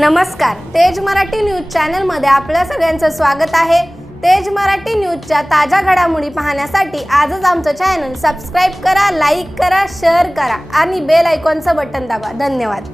नमस्कार तेज मराठी न्यूज चॅनलमध्ये आपल्या सगळ्यांचं स्वागत आहे. तेज मराठी न्यूजच्या ताज्या घडामोडी पाहण्यासाठी आजच आमचं चॅनल सबस्क्राईब करा लाईक करा शेअर करा आणि बेल आयकॉनचं बटन दाबा. धन्यवाद.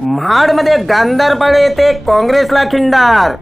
महाडमध्ये गांधारपाळे येथे काँग्रेसला खिंडार.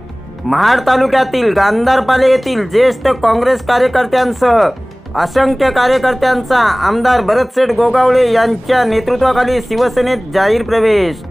महाड तालुक्यातील गांधारपाले येथील ज्येष्ठ काँग्रेस कार्यकर्त्यांसह असंख्य कार्यकर्त्यांचा आमदार भरतसेठ गोगावळे यांच्या नेतृत्वाखाली शिवसेनेत जाहीर प्रवेश.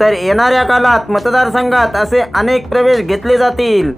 तर येणाऱ्या काळात मतदारसंघात असे अनेक प्रवेश घेतले जातील.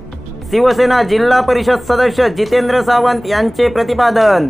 शिवसेना जिल्हा परिषद सदस्य जितेंद्र सावंत यांचे प्रतिपादन.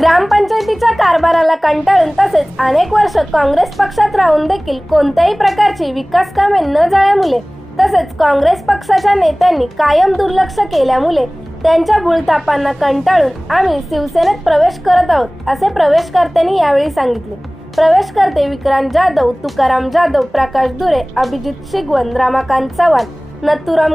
ग्रामपंचायतीच्या कारभाराला कंटाळून तसेच अनेक वर्ष काँग्रेस पक्षात राहून देखील कोणत्याही प्रकारची विकास कामे न झाल्यामुळे तसेच काँग्रेस पक्षाच्या नेत्यांनी कायम दुर्लक्ष केल्यामुळे त्यांच्या भूलतापांना कंटाळून आम्ही शिवसेनेत प्रवेश करत आहोत असे प्रवेशकर्त्यांनी यावेळी सांगितले. प्रवेशकर्ते विक्रांत जाधव तुकाराम जाधव प्रकाश दुरे अभिजित शिगवण रमाकांत चव्हाण नथुराम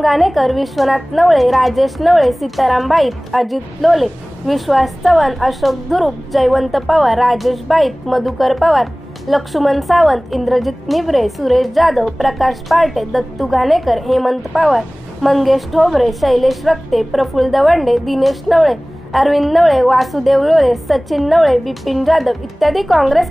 गाणेकर विश्वनाथ नवळे राजेश नवळे सीताराम बाईत अजित लोले विश्वास चव्हाण अशोक धुरूप जयवंत पवार राजेश बाईत मधुकर पवार लक्ष्मण सावंत इंद्रजित निबरे सुरेश जाधव प्रकाश पार्टे दत्तू घाणेकर हेमंत पवार मंगेश ठोबरे शैलेश रक्ते प्रफुल्ल दवंडे दिनेश नवळे अरविंद नवळे वासुदेव लोळे सचिन नवळे बिपिन जाधव इत्यादी काँग्रेस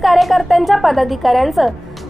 कार्यकर्त्यांच्या पदाधिकाऱ्यांसह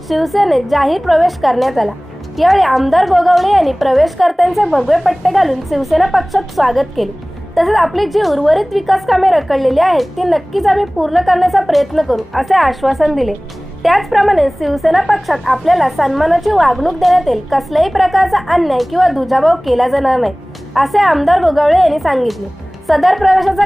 शिवसेनेत जाहीर प्रवेश करण्यात आला. यावेळी आमदार गोगावले यांनी प्रवेशकर्त्यांचे भगवे पट्टे घालून शिवसेना पक्षात स्वागत केले. तसेच आपली जी उर्वरित विकास कामे रखडलेली आहेत ती नक्कीच आम्ही पूर्ण करण्याचा प्रयत्न करू असे आश्वासन दिले. त्याचप्रमाणे शिवसेना पक्षात आपल्याला सन्मानाची वागणूक देण्यात येईल कसल्याही प्रकारचा अन्याय किंवा दुजाभाव केला जाणार नाही असे आमदार गोगावळे यांनी सांगितले. सदर प्रवेशाचा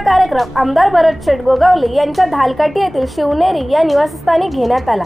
कार्यक्रम आमदार भरत शेठ गोगावले यांच्या धालकाटी येथील शिवनेरी या निवासस्थानी घेण्यात आला.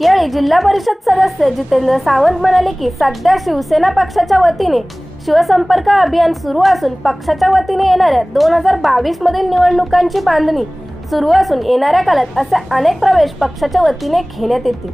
यावेळी जिल्हा परिषद सदस्य जितेंद्र सावंत म्हणाले की सध्या शिवसेना पक्षाच्या वतीने शिवसंपर्क अभियान सुरू असून पक्षाच्या वतीने येणाऱ्या दोन हजार बावीस मधील निवडणुकांची बांधणी सुरू असून येणाऱ्या काळात असे अनेक प्रवेश पक्षाच्या वतीने घेण्यात येतील.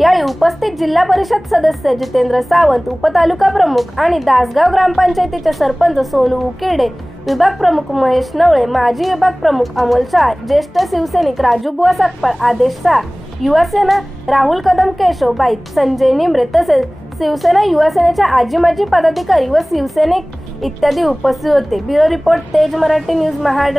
यावेळी उपस्थित जिल्हा परिषद सदस्य जितेंद्र सावंत उपतालुका प्रमुख आणि दासगाव ग्रामपंचायतीचे सरपंच सोनू उकिरडे विभाग प्रमुख महेश नवळे माजी विभाग प्रमुख अमोल शाह ज्येष्ठ शिवसैनिक राजूबुवा सातपाळ आदेश शाह युवासेना राहुल कदम केशव बाईत संजय निमरे तसेच शिवसेना युवासेनेच्या आजी माजी पदाधिकारी व शिवसैनिक इत्यादी उपस्थित होते. ब्युरो रिपोर्ट तेज मराठी न्यूज महाड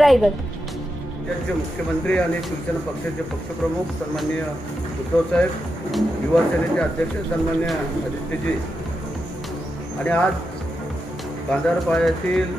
रायगड. राज्याचे मुख्यमंत्री आणि शिवसेना पक्षाचे पक्षप्रमुख सन्मान्य उद्धवसाहेब युवा सेनेचे अध्यक्ष सन्मान्य आदित्यजी. आणि आज गांधारपाड्यातील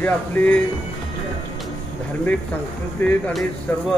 जी आपली धार्मिक सांस्कृतिक आणि सर्व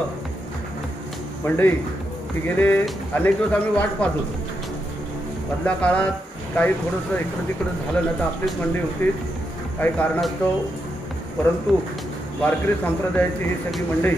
मंडळी ती गेले अनेक दिवस आम्ही वाट पाहत होतो. मधल्या काळात काही थोडंसं इकडं तिकडं झालं नाही तर आपलीच मंडळी होती. काही कारणास्तव परंतु वारकरी संप्रदायाची ही सगळी मंडळी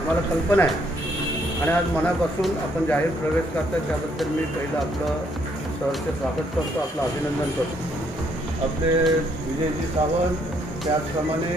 आम्हाला कल्पना आहे. आणि आज मनापासून आपण जाहीर प्रवेश करतात त्याबद्दल मी पहिलं आपलं सहर्ष स्वागत करतो आपलं अभिनंदन करतो. आपले विजयजी सावंत त्याचप्रमाणे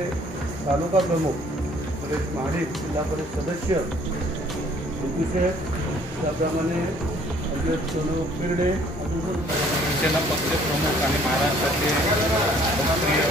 तालुका प्रमुख म्हणजे सुरेश महाडिक जिल्हा परिषद सदस्य शेख त्याप्रमाणे अजय सोनू पिरडे शिवसेना पक्ष प्रमुख आणि महाराष्ट्राचे लोकप्रिय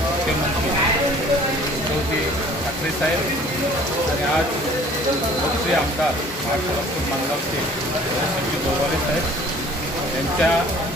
मुख्यमंत्री उद्धवजी ठाकरे साहेब आणि आज लोकप्रिय आमदार महाराष्ट्रातून मानगावचे शिवजी गोवाले साहेब. यांच्या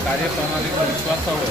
कार्यप्रणालीवर विश्वासावर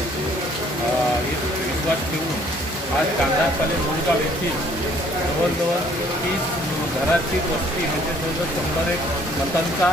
एक विश्वास ठेवून आज कांदापाले मुलगा व्यक्ती जवळजवळ तीस घराची वस्ती म्हणजे जवळजवळ शंभर एक मतांचा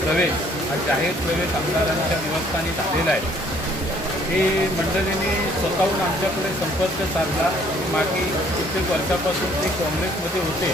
प्रवेश हा जाहीर प्रवेश आमदारांच्या निवासस्थानी झालेला आहे. हे मंडळींनी स्वतःहून आमच्याकडे संपर्क साधला. मागे कित्येक वर्षापासून ते काँग्रेसमध्ये होते.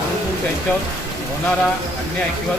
परंतु त्यांच्यावर होणारा अन्याय किंवा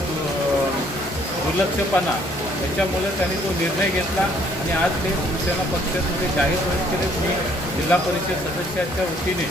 दुर्लक्षपणा. त्याच्यामुळे त्यांनी तो निर्णय घेतला आणि आज ते शिवसेना पक्षामध्ये जाहीर परिषदेत मी जिल्हा परिषद सदस्याच्या वतीने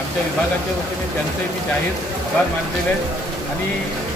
आमच्या विभागाच्या वतीने त्यांचे मी जाहीर आभार मानलेले आहेत. आणि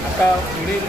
आता पुढील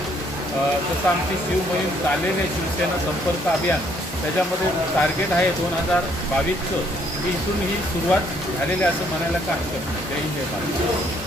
जसं आमची शिवमोहीम चाललेली आहे शिवसेना संपर्क अभियान त्याच्यामध्ये टार्गेट आहे दोन हजार बावीसचं. इथून ही सुरुवात झालेली आहे असं म्हणायला काय हरकत नाही. जय हिंद